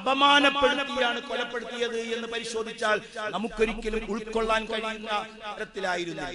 അപമാനപ്പെടുത്തിയാണ് കൊലപ്പെടുത്തിയത് എന്ന് പരിശോധിച്ചാൽ നമുക്കൊരിക്കലും ഉൾക്കൊള്ളാൻ കഴിയുന്ന തരത്തിലായിരുന്നു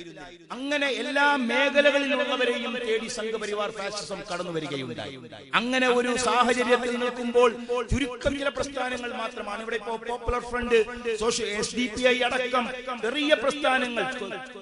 അങ്ങനെ എല്ലാ മേഖലകളിലുള്ളവരെയും തേടി സംഘപരിവാർ ഫാസിസം കടന്നു വരികയുണ്ടായി. അങ്ങനെ ഒരു സാഹചര്യത്തിൽ നിൽക്കുമ്പോൾ ചുരുക്കം ചില പ്രസ്ഥാനങ്ങൾ മാത്രമാണ്. ഇവിടെ ഇപ്പോ Popular Front social S D P I അടക്കം ചെറിയ പ്രസ്ഥാനങ്ങൾ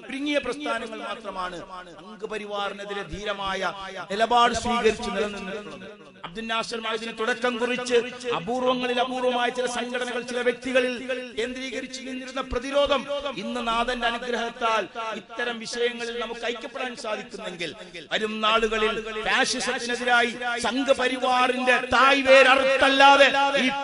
ചുരുങ്ങിയ പ്രസ്ഥാനങ്ങൾ മാത്രമാണ് സംഘപരിവാറിനെതിരെ ധീരമായ നിലപാട് സ്വീകരിച്ചു നിലനിന്നിട്ടുള്ളത്. അബ്ദുൽ നാസർ തുടക്കം കുറിച്ച് അപൂർവങ്ങളിൽ അപൂർവമായ ചില സംഘടനകൾ ചില വ്യക്തികളിൽ കേന്ദ്രീകരിച്ച് നിന്നിരുന്ന പ്രതിരോധം ഇന്ന് നാഥന്റെ അനുഗ്രഹത്താൽ ഇത്തരം വിഷയങ്ങളിൽ നമുക്ക് ഐക്യപ്പെടാൻ സാധിക്കുന്നെങ്കിൽ വരും നാളുകളിൽ ഫാഷിസത്തിനെതിരായി സംഘപരിവാറിന്റെ തായ് വേരറുത്തല്ലാതെ ഈ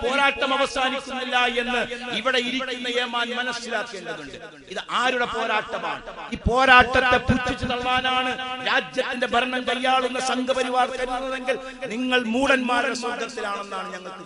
പോരാട്ടം അവസാനിക്കുന്നില്ല എന്ന് ഇവിടെ ഇരിക്കുന്ന ഏമാൻ മനസ്സിലാക്കേണ്ടതുണ്ട്. ഇത് ആരുടെ പോരാട്ടമാണ്? ഈ പോരാട്ടത്തെ പുച്ഛിച്ചു തള്ളാനാണ് രാജ്യത്തിന്റെ ഭരണം കൈയാളുന്ന സംഘപരിവാർ കരുതുന്നതെങ്കിൽ നിങ്ങൾ മൂടന്മാരുടെ സ്വർഗത്തിലാണെന്നാണ് ഞങ്ങൾക്ക്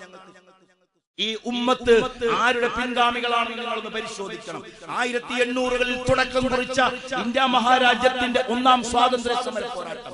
ഈ ഉമ്മത്ത് ആരുടെ പിൻഗാമികളാണെന്ന് നിങ്ങളൊന്ന് പരിശോധിക്കണം. ആയിരത്തി എണ്ണൂറുകളിൽ തുടക്കം കുറിച്ച ഇന്ത്യ മഹാരാജ്യത്തിന്റെ ഒന്നാം സ്വാതന്ത്ര്യ സമര പോരാട്ടം.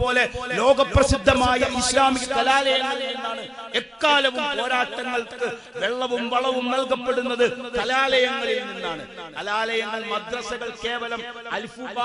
പോലെ ലോകപ്രസിദ്ധമായ ഇസ്ലാമിക കലാലയങ്ങളിൽ നിന്നാണ് എക്കാലവും പോരാട്ടങ്ങൾക്ക് വെള്ളവും വളവും നൽകപ്പെടുന്നത് കലാലയങ്ങളിൽ നിന്നാണ്. കലാലയങ്ങൾ മദ്രസകൾ കേവലം അൽഫുബ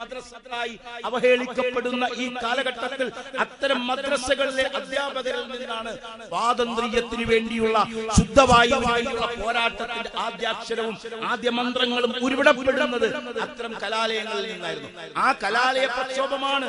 മദ്രസകളായി അവഹേളിക്കപ്പെടുന്ന ഈ കാലഘട്ടത്തിൽ അത്തരം മദ്രസകളിലെ അധ്യാപകരിൽ നിന്നാണ് സ്വാതന്ത്ര്യത്തിന് വേണ്ടിയുള്ള ശുദ്ധവായുവായുള്ള പോരാട്ടത്തിന്റെ ആദ്യാക്ഷരവും ആദ്യ മന്ത്രങ്ങളും ഉരുവിടപ്പെടുന്നത് അത്തരം കലാലയങ്ങളിൽ നിന്നായിരുന്നു. ആ കലാലയ പ്രക്ഷോഭമാണ്.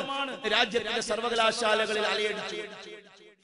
രാജ്യത്തിന്റെ സർവകലാശാലകളിൽ അലയടിച്ചു.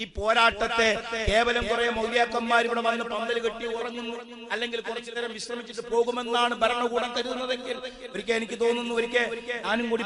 ഈ പോരാട്ടത്തെ കേവലം കുറെ മൗലിയാക്കന്മാർ ഇവിടെ വന്ന് പന്തൽ കെട്ടി ഉറങ്ങുന്നു. അല്ലെങ്കിൽ കുറച്ചു നേരം വിശ്രമിച്ചിട്ട് പോകുമെന്നാണ് ഭരണകൂടം കരുതുന്നതെങ്കിൽ ഒരിക്കൽ എനിക്ക് തോന്നുന്നു ഒരിക്കൽ ഞാനും കൂടി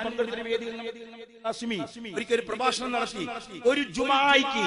ഒരിക്കൽ ഒരു പ്രഭാഷണം നടത്തി. ഒരു ജുമായിക്ക്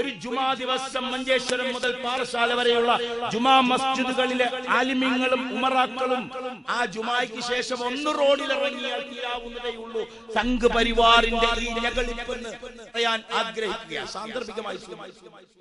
ഒരു ജുമാ ദിവസം മഞ്ചേശ്വരം മുതൽ പാറശാല വരെയുള്ള ജുമാ മസ്ജിദുകളിലെ ആലിമ്യങ്ങളും ഉമറാക്കളും ആ ജുമായിക്ക് ശേഷം ഒന്ന് റോഡിൽ ഇറങ്ങിയാൽ തീരാവുന്നതേ ഉള്ളൂ സംഘ് പരിവാറിന്റെ ഈ ഞകളിപ്പെന്ന് പറയാൻ ആഗ്രഹിക്കുക സാന്ദർഭികമായി സൂചിപ്പിച്ചു.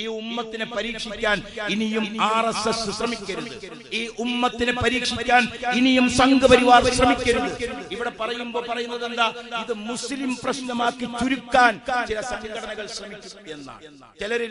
ഈ ഉമ്മത്തിനെ പരീക്ഷിക്കാൻ ഇനിയും ആർ എസ് എസ് ശ്രമിക്കരുത്. ഈ ഉമ്മത്തിനെ പരീക്ഷിക്കാൻ ഇനിയും സംഘപരിവാർ ശ്രമിക്കരുത്. ഇവിടെ പറയുമ്പോ പറയുന്നത് എന്താ? ഇത് മുസ്ലിം പ്രശ്നമാക്കി ചുരുക്കാൻ ചില സംഘടനകൾ ശ്രമിച്ചു എന്നാണ്. ചിലര്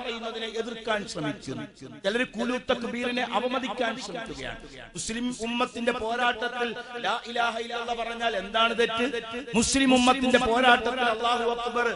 പറയുന്നതിനെ എതിർക്കാൻ ശ്രമിക്കുന്നു ചിലര് കുലൂത്ത തക്ബീറിനെ അവമതിക്കാൻ ശ്രമിക്കുകയാണ്. മുസ്ലിം ഉമ്മത്തിന്റെ പോരാട്ടത്തിൽ പറഞ്ഞാൽ എന്താണ് തെറ്റ്? മുസ്ലിം ഉമ്മത്തിന്റെ പോരാട്ടത്തിൽ അള്ളാഹു അക്ബർ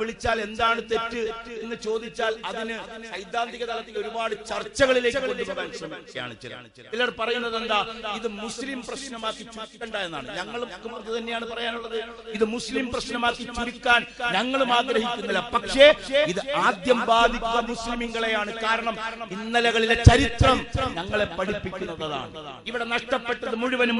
വിളിച്ചാൽ എന്താണ് തെറ്റ് എന്ന് ചോദിച്ചാൽ അതിന് സൈദ്ധാന്തിക തലത്തിൽ ഒരുപാട് ചർച്ചകളിലേക്ക് കൊണ്ടുപോകാൻ ശ്രമിക്കുകയാണ് ചിലർ. പറയുന്നത് എന്താ? ഇത് മുസ്ലിം പ്രശ്നമാക്കി ചുരുക്കണ്ട എന്നാണ്. ഞങ്ങളും അത് തന്നെയാണ് പറയാനുള്ളത്. ഇത് മുസ്ലിം പ്രശ്നമാക്കി ചുരുക്കാൻ ഞങ്ങളും ആഗ്രഹിക്കുന്നില്ല. പക്ഷേ ഇത് ആദ്യം ബാധിക്കുക മുസ്ലിമീങ്ങളെയാണ്. കാരണം ഇന്നലകളിലെ ചരിത്രം ഞങ്ങളെ പഠിപ്പിക്കുന്നതാണ്. ഇവിടെ നഷ്ടപ്പെട്ടത് മുഴുവനും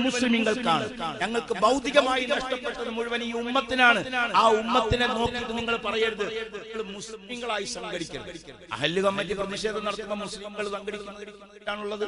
മുസ്ലിമുകൾക്കാണ് ഞങ്ങൾക്ക് ഭൗതികമായി നഷ്ടപ്പെട്ടത് മുഴുവൻ ഈ ഉമ്മത്തിനാണ്. ആ ഉമ്മത്തിനെ നോക്കിയിട്ട് നിങ്ങൾ പറയരുത്. മുസ്ലിങ്ങളായി സംഘടിക്കരുത് അഹല്ല് കമ്മിറ്റി പ്രതിഷേധം നടത്തുന്ന മുസ്ലിങ്ങൾ സംഘടിക്കുന്നതാണുള്ളത്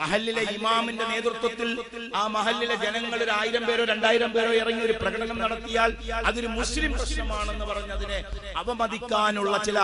മഹല്ലിലെ ഇമാമിന്റെ നേതൃത്വത്തിൽ ആ മഹല്ലിലെ ജനങ്ങൾ ഒരു ആയിരം പേരോ രണ്ടായിരം പേരോ ഇറങ്ങി ഒരു പ്രകടനം നടത്തിയാൽ അതൊരു മുസ്ലിം പ്രശ്നമാണെന്ന് പറഞ്ഞതിനെ അവമതിക്കാനുള്ള ചില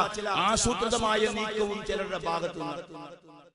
ആസൂത്രിതമായ നീക്കവും ചിലരുടെ ഭാഗത്ത് നടത്തുന്നു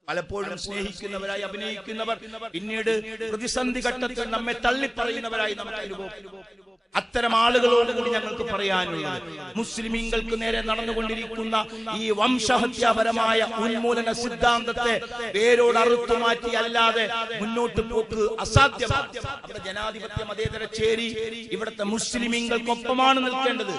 പലപ്പോഴും സ്നേഹിക്കുന്നവരായി അഭിനയിക്കുന്നവർ പിന്നീട് പ്രതിസന്ധി ഘട്ടത്തിൽ നമ്മെ തള്ളിപ്പറയുന്നവരായി നമുക്ക് അനുഭവം അത്തരം ആളുകളോട് കൂടി ഞങ്ങൾക്ക് പറയാനുള്ളത്. മുസ്ലിമീങ്ങൾക്ക് നേരെ നടന്നുകൊണ്ടിരിക്കുന്ന ഈ വംശഹത്യാപരമായ ഉന്മൂലന സിദ്ധാന്തത്തെ വേരോട് അറുത്തു മാറ്റി അല്ലാതെ മുന്നോട്ട് പോക്ക് അസാധ്യമാണ്. അവിടെ ജനാധിപത്യ ചേരി ഇവിടുത്തെ മുസ്ലിമീങ്ങൾക്കൊപ്പമാണ് നിൽക്കേണ്ടത്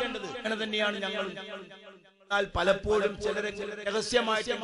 അങ്ങനെ തന്നെയാണ് ഞങ്ങൾ പലപ്പോഴും ചിലരെ രഹസ്യമായിട്ട്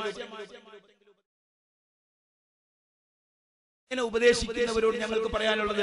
ഇങ്ങനെ ഉപദേശിക്കുന്നവരോട് ഞങ്ങൾക്ക് പറയാനുള്ളത്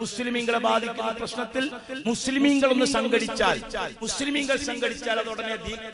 മുസ്ലിമീങ്ങളെ ബാധിക്കുന്ന പ്രശ്നത്തിൽ മുസ്ലിമീങ്ങൾ ഒന്ന് സംഘടിച്ചാൽ മുസ്ലിമീങ്ങൾ സംഘടിച്ചാൽ അത്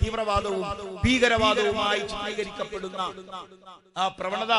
തീവ്രവാദവും ഭീകരവാദവുമായി ചിത്രീകരിക്കപ്പെടുന്ന ആ പ്രവണത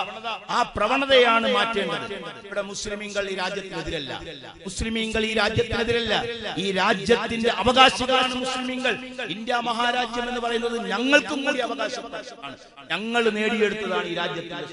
ആ പ്രവണതയാണ് മാറ്റേണ്ടത്. ഇവിടെ മുസ്ലിമീങ്ങൾ ഈ രാജ്യത്തിനെതിരല്ല. മുസ്ലിമീങ്ങൾ ഈ രാജ്യത്തിനെതിരല്ല. ഈ രാജ്യത്തിന്റെ അവകാശികളാണ് മുസ്ലിമീങ്ങൾ. ഇന്ത്യ മഹാരാജ്യം എന്ന് പറയുന്നത് ഞങ്ങൾക്കും കൂടി അവകാശപ്പെട്ടതാണ് ഞങ്ങൾ നേടിയെടുത്തതാണ് ഈ രാജ്യത്തിന്റെ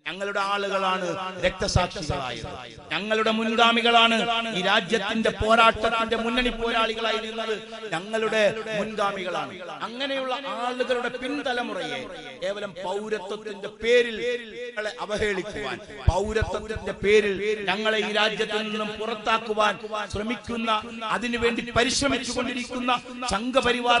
ഞങ്ങളുടെ ആളുകളാണ് രക്തസാക്ഷികളായത്. ഞങ്ങളുടെ മുൻഗാമികളാണ് ഈ രാജ്യത്തിന്റെ പോരാട്ടത്തിന്റെ മുന്നണി പോരാളികളായി നിന്നത്. ഞങ്ങളുടെ മുൻഗാമികളാണ്. അങ്ങനെയുള്ള ആളുകളുടെ പിൻതലമുറയെ കേവലം പൗരത്വത്തിന്റെ പേരിൽ ഞങ്ങളെ അവഹേളിക്കുവാൻ പൗരത്വത്തിന്റെ പേരിൽ ഞങ്ങളെ ഈ രാജ്യത്തിൽ നിന്നും പുറത്താക്കുവാൻ ശ്രമിക്കുന്ന അതിനുവേണ്ടി പരിശ്രമിച്ചുകൊണ്ടിരിക്കുന്ന സംഘപരിവാർ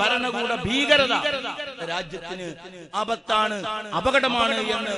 ഭരണകൂട ഭീകരത. രാജ്യത്തിന് ആപത്താണ് അപകടമാണ് എന്ന്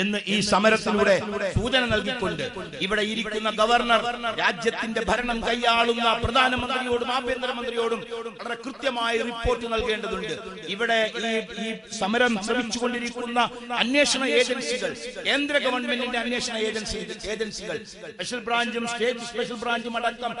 എന്ന് ഈ സമരത്തിലൂടെ സൂചന നൽകിക്കൊണ്ട് ഇവിടെ ഇരിക്കുന്ന ഗവർണർ രാജ്യത്തിന്റെ ഭരണം കൈയാളുന്ന പ്രധാനമന്ത്രിയോടും ആഭ്യന്തരമന്ത്രിയോടും വളരെ കൃത്യമായ റിപ്പോർട്ട് നൽകേണ്ടതുണ്ട്. ഇവിടെ ഈ ഈ സമരം ശ്രമിച്ചുകൊണ്ടിരിക്കുന്ന അന്വേഷണ ഏജൻസികൾ കേന്ദ്ര ഗവൺമെന്റിന്റെ അന്വേഷണ ഏജൻസി ഏജൻസികൾ സ്പെഷ്യൽ ബ്രാഞ്ചും സ്റ്റേറ്റ് സ്പെഷ്യൽ ബ്രാഞ്ചും അടക്കം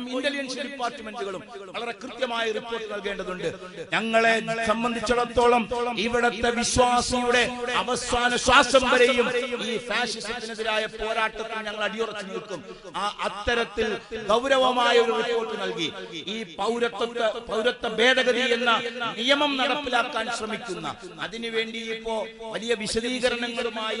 ഇന്റലിജൻസ് ഡിപ്പാർട്ട്മെന്റുകളും വളരെ കൃത്യമായ റിപ്പോർട്ട് നൽകേണ്ടതുണ്ട്. ഞങ്ങളെ സംബന്ധിച്ചിടത്തോളം ഇവിടത്തെ വിശ്വാസിയുടെ അവസാന ശ്വാസം വരെയും ഈ ഫാഷിസത്തിനെതിരായ പോരാട്ടത്തിൽ ഞങ്ങൾ അടിയുറച്ചു നിൽക്കും. ആ അത്തരത്തിൽ ഗൗരവമായ ഒരു റിപ്പോർട്ട് നൽകി. ഈ പൗരത്വ പൗരത്വ ഭേദഗതി എന്ന നിയമം നടപ്പിലാക്കാൻ ശ്രമിക്കുന്ന അതിനുവേണ്ടി ഇപ്പോ വലിയ വിശദീകരണങ്ങളുമായി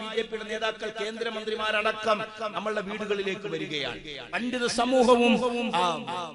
ബി ജെ പിയുടെ നേതാക്കൾ കേന്ദ്രമന്ത്രിമാരടക്കം നമ്മളുടെ വീടുകളിലേക്ക് വരികയാണ്. പണ്ഡിത സമൂഹവും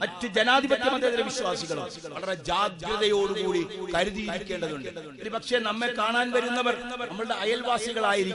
മറ്റ് ജനാധിപത്യ മതേതര വിശ്വാസികളും വളരെ ജാഗ്രതയോടുകൂടി കരുതിയിരിക്കേണ്ടതുണ്ട്. ഒരു പക്ഷേ നമ്മെ കാണാൻ വരുന്നവർ നമ്മളുടെ അയൽവാസികളായിരിക്കാം.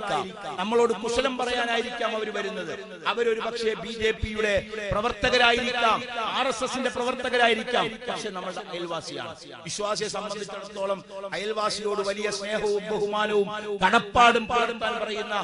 നമ്മളോട് കുശലം പറയാനായിരിക്കാം അവർ വരുന്നത്. അവരൊരു പക്ഷേ ബി ജെ പിയുടെ പ്രവർത്തകരായിരിക്കാം. ആർ എസ് എസിന്റെ പ്രവർത്തകരായിരിക്കാം. പക്ഷെ നമ്മുടെ അയൽവാസിയാണ്. വിശ്വാസിയെ സംബന്ധിച്ചിടത്തോളം അയൽവാസിയോട് വലിയ സ്നേഹവും ബഹുമാനവും കടപ്പാടും പാടും താൻ പറയുന്ന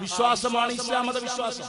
വിശ്വാസമാണ് ഇസ്ലാം മത വിശ്വാസം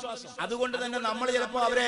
അതുകൊണ്ട് തന്നെ നമ്മൾ ചിലപ്പോൾ അവരെ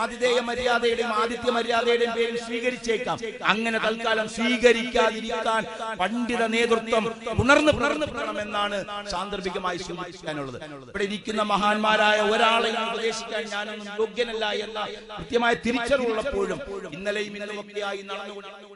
ആതിഥേയ മര്യാദയുടെയും ആദിത്യ മര്യാദയുടെയും പേരിൽ സ്വീകരിച്ചേക്കാം. അങ്ങനെ തൽക്കാലം സ്വീകരിക്കാതിരിക്കാൻ പണ്ഡിത നേതൃത്വം ഉണർന്ന് പുണർന്ന് എന്നാണ് സാന്ദർഭികമായി സൂചിപ്പിക്കാനുള്ളത് ഇവിടെ ഇരിക്കുന്ന മഹാന്മാരായ ഒരാളെ ഉപദേശിക്കാൻ ഞാനൊന്നും യോഗ്യനല്ല എന്ന കൃത്യമായ തിരിച്ചറിവുള്ളപ്പോഴും ഇന്നലെയും ഇന്നലെയൊക്കെയായി നടന്നുകൊണ്ട്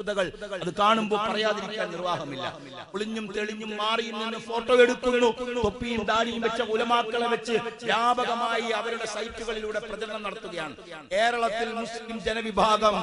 അത് കാണുമ്പോൾ പറയാതിരിക്കാൻ നിർവാഹമില്ല. ഒളിഞ്ഞും തെളിഞ്ഞും മാറിയും നിന്ന് ഫോട്ടോ എടുക്കുന്നു. തൊപ്പിയും ദാടിയും വെച്ച ഉലമാക്കളെ വെച്ച് വ്യാപകമായി അവരുടെ സൈറ്റുകളിലൂടെ പ്രചരണം നടത്തുകയാണ്. കേരളത്തിൽ മുസ്ലിം ജനവിഭാഗം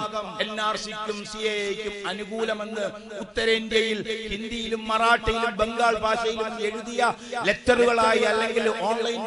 എൻ ആർ സിക്കും സി എക്കും അനുകൂലമെന്ന് ഉത്തരേന്ത്യയിൽ ഹിന്ദിയിലും മറാഠിയിലും ബംഗാൾ ഭാഷയിലും എഴുതിയ ലെറ്ററുകളായി അല്ലെങ്കിൽ ഓൺലൈൻ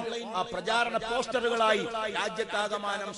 പ്രചാരണ പോസ്റ്ററുകളായി രാജ്യത്താകമാനം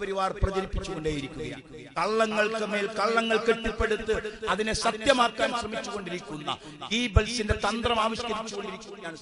പരിവാർ പ്രചരിപ്പിച്ചുകൊണ്ടേയിരിക്കുകയാണ്. കള്ളങ്ങൾക്ക് മേൽ കള്ളങ്ങൾ കെട്ടിപ്പടുത്ത് അതിനെ സത്യമാക്കാൻ ശ്രമിച്ചുകൊണ്ടിരിക്കുന്ന ഈ ബൽസിന്റെ തന്ത്രം ആവിഷ്കരിച്ചുകൊണ്ടിരിക്കുകയാണ്.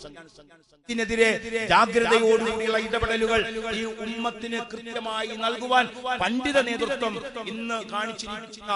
ഇതിനെതിരെ ജാഗ്രതയോടുകൂടിയുള്ള ഇടപെടലുകൾ ഈ ഉമ്മത്തിന് കൃത്യമായി നൽകുവാൻ പണ്ഡിത നേതൃത്വം ഇന്ന് കാണിച്ചിരിക്കുന്ന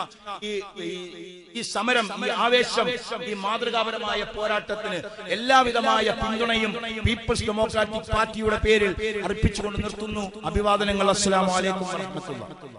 ഈ സമരം ഈ ആവേശം ഈ മാതൃകാപരമായ പോരാട്ടത്തിന് എല്ലാവിധമായ പിന്തുണയും പീപ്പിൾസ് ഡെമോക്രാറ്റിക് പാർട്ടിയുടെ പേരിൽ അർപ്പിച്ചുകൊണ്ട് നിർത്തുന്നു. അഭിവാദനങ്ങൾ. അസ്സലാമു അലൈക്കും വറഹ്മത്തുള്ളാഹി.